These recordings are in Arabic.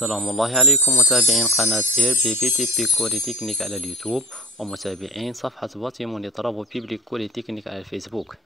سلام الله عليكم متابعين قناة إير بي BTP كوري تكنيك على اليوتيوب ومتابعين صفحة bâtiment travaux publics كوري تكنيك على الفيسبوك.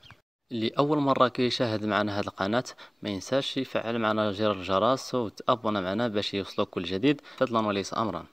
اللي أول مرة كيشاهد معنا هذه القناة ما ينساش يفعل معنا زر الجرس وتابونا معنا باش يوصلك كل جديد. فضلا وليس أمرا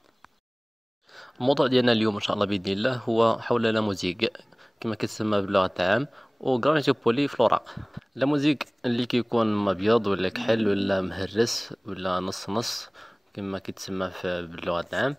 الموضوع ديالنا اليوم إن شاء الله بإذن الله هو حول la mosaïque كما كتسمى بلغة العام و granito poli في الوراق la mosaïque اللي كيكون مبيض ولا كحل ولا مهرس ولا نص نص كما كيتسمى باللغة العام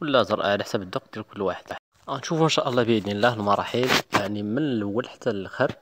ولا زرق على حسب الذوق ديال كل واحد. غنشوفوا إن شاء الله بإذن الله المراحل يعني من الأول حتى الآخر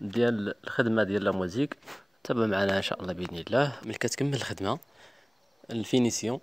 ديال الخدمة ديال la mosaïque تابع معنا إن شاء الله بإذن الله. ملي كتكمل الخدمة ال finition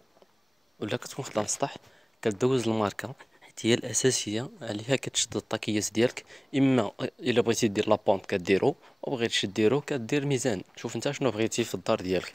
ولا كتكون خدام السطح كدوز الماركة. هي الاساسيه عليها كتشد الطاكيات ديالك إما إلا بغيتي دير la pente كديرو أو بغيتيش ديرو كدير ميزان. شوف أنت شنو بغيتي في الدار ديالك.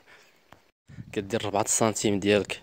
كدير ربعة سنتيم ديالك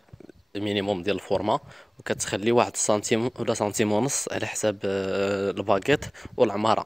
ال minimum ديال ال forme وكتخلي واحد سنتيم ولا سنتيم ونص على حساب آه، الباكيت والعمارة.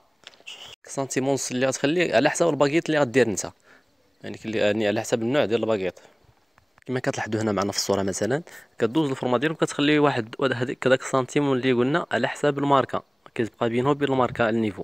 سنتيم ونص اللي غتخلي على حساب الباكيت اللي غدير أنت. يعني يعني على حساب النوع ديال الباكيت. كما كتلاحظوا هنا معنا في الصورة مثلا كدوز ال forme ديالك وكتخلي واحد هذيك داك السنتيم اللي قلنا على حساب الماركة. كتبقى بينه وبين الماركة ال niveau.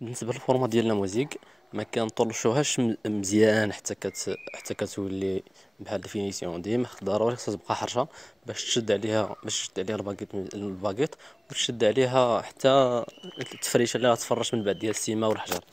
بالنسبة لل forme ديال الموزيك ما كنطلشوهاش مزيان حتى كت حتى كتولي بحال ال finition ديما ضروري خصها تبقى حرشة باش تشد عليها باش تشد عليها ال baguette ال baguette وتشد عليها حتى التفريشة اللي غتفرش من بعد ديال ال ciment والحجر.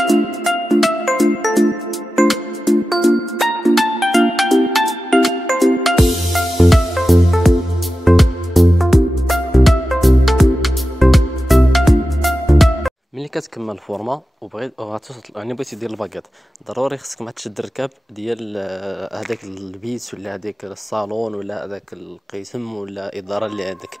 كتكمل ال forme وبغيت غتوصل يعني بغيتي دير الباكيط ضروري خصك ما تشد الركاب ديال آه، هذاك البيت ولا هذاك الصالون ولا هذاك القسم ولا الاداره اللي عندك.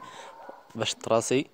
باش تراسي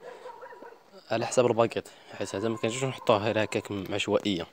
على حساب الباكيط حيت هذا ما كنجيوش نحطوه غير هكاك عشوائية.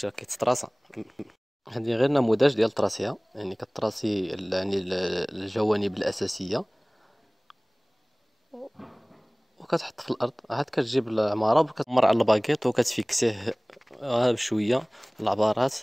كيتطراسا هذه غير نموذج ديال ال tracé يعني كتراسي يعني الجوانب الأساسية. وكتحط في الأرض عاد كتجيب العمارة وكتمر على الباكيط وكتفيكسيه بشوية العبارات.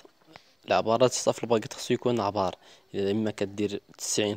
العبارات صافي الباكيط خصو يكون عبار. إما كدير تسعين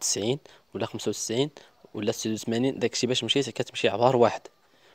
تسعين ولا خمسة وتسعين ولا ستة وثمانين داكشي باش مشيت كتمشي عبار واحد.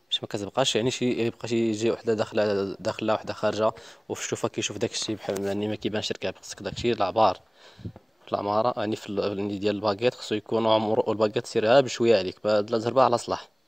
باش ما كتبقاش يعني شي يبقى شي يجي وحدة داخلة داخلة وحدة خارجة. وفي الشوفة كيشوف داكشي بحال يعني ما كيبانش ركاب خصك داكشي العبار. في العمارة يعني في ديال الباكيط خصو يكون عمر الباكيط سير بشوية عليك لا زربة على صلاح.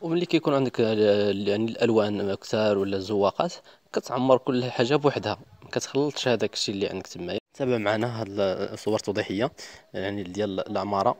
وملي كيكون عندك يعني الألوان كثار ولا الزواقات كتعمر كل حاجة بوحدها. ما كتخلطش هذاك الشيء اللي عندك تما. تابع معنا هاد الصور التوضيحيه يعني ديال العماره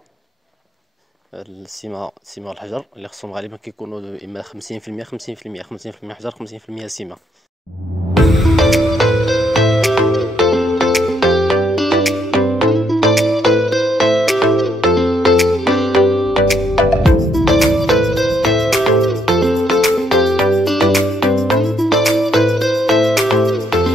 السيما السيما والحجر اللي خصهم غالبا كيكونوا إما 50% 50% 50% حجر 50%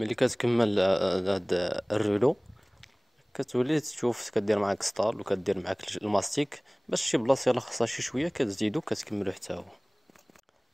سيما كتكمل هاد ال rouleau كتولي تشوف كدير معاك سطال وكدير معاك ال mastic باش شي بلاصة الا خاصها شي شوية كتزيدو كتكملو حتى هو.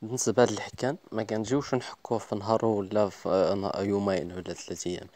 بالنسبة لهاد الحكان ما كنجيوش نحكوه في نهار ولا في يومين ولا ثلاث أيام.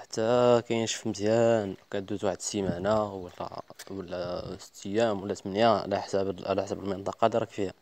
حتى كينشف مزيان كدوز واحد السيمانة ولا ولا ست أيام ولا ثمانية على حساب على حسب المنطقة اللي راك فيها.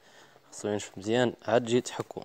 خاصو ينشف مزيان عاد تجي تحكو.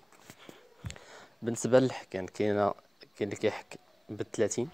بالنسبة للحكان كاينة كاين اللي كيحك بالثلاثين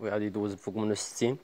ويعاد يدوز فوق منو ستين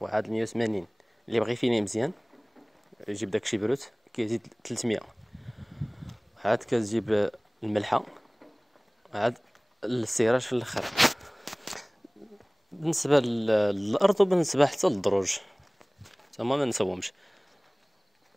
وعاد مية وثمانين. اللي بغى ي finir مزيان يجيب داكشي بروت كيزيد تلتمية. عاد كتجيب الملحة عاد ال cirage في الأخر. بالنسبة للأرض وبالنسبة حتى للدروج. تما ما نساوهمش.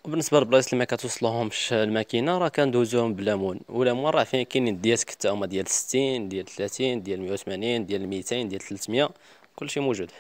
وبالنسبة للبلايص اللي ما كتوصلهمش الماكينة راه كندوزوهم بليمون وليمون راه فيه كاينين دياسك حتى هما ديال ستين ديال تلاتين ديال مية وثمانين ديال ميتين ديال تلتمية كلشي موجود.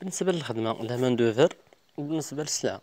بالنسبة للخدمة la main d'œuvre وبالنسبة للسلعة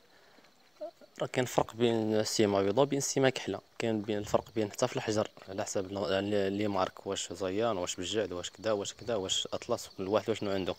راه كاين فرق بين ال ciment بيضا وبين ال ciment كحلة. كاين بين الفرق بين حتى في الحجر على حسب les marques واش زيان واش بالجعد واش كدا واش كدا واش أطلس كل واحد واشنو عنده.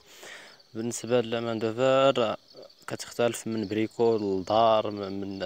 بالنسبة ل main d'œuvre كتختلف من بريكو لدار من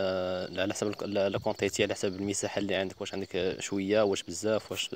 على حسب la quantité على حسب المساحة اللي عندك واش عندك شوية واش بزاف واش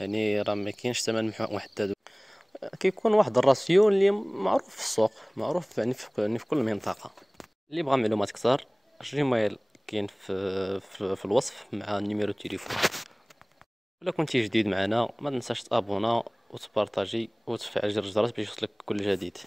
يعني راه ما كاينش ثمن محدد كيكون واحد ال ratio اللي معروف في السوق معروف يعني في, يعني كل منطقة. اللي بغى معلومات كثر ال Gmail كاين في, في, في الوصف مع numéro التليفون ولا كنتي جديد معنا ما تنساش ت abonner وت partager وتفعل جرس الجرس باش يوصلك كل جديد.